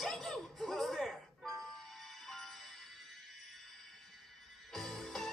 shaking! Who's there?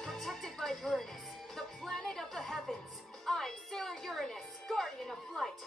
Protected by Uranus, the planet of the heavens. I'm Sailor Uranus, guardian of light.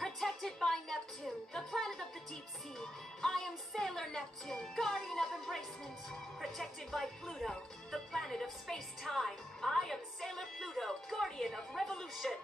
Protected by Neptune, the planet of the deep sea. I am Sailor Neptune, guardian of embracement. Protected by Pluto, the planet of space-time. I am Sailor Pluto, guardian of revolution.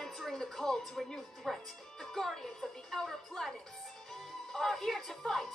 Answering the call to a new threat, the guardians of the outer planets are here to fight.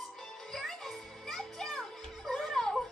Uranus! Neptune! Pluto!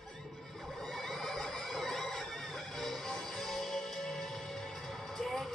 Dead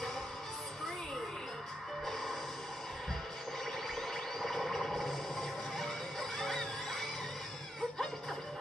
Scream!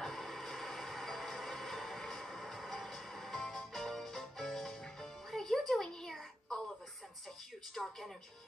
What are you doing here? All of us sensed a huge dark energy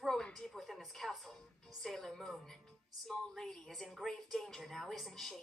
growing deep within this castle. Sailor Moon. Small lady is in grave danger now, isn't she?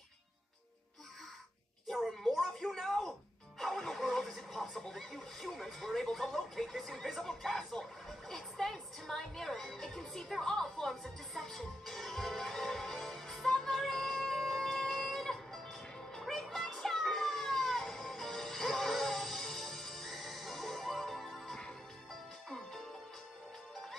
There are more of you now? How in the world is it possible that you humans were able to locate this invisible castle?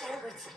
Damn it!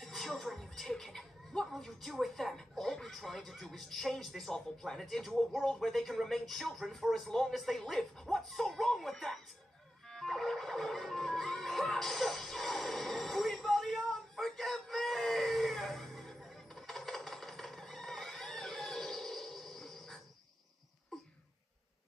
The children you've taken, what will you do with them? All we're trying to do is change this awful planet into a world where they can remain children for as long as they live. What's so wrong with that? Queen Balion, forgive me!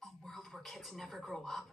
A world where kids never grow up?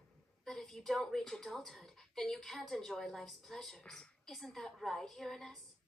But if you don't reach adulthood, then you can't enjoy life's pleasures. Isn't that right, Uranus?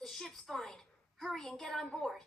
the ship's fine. Hurry and get on board.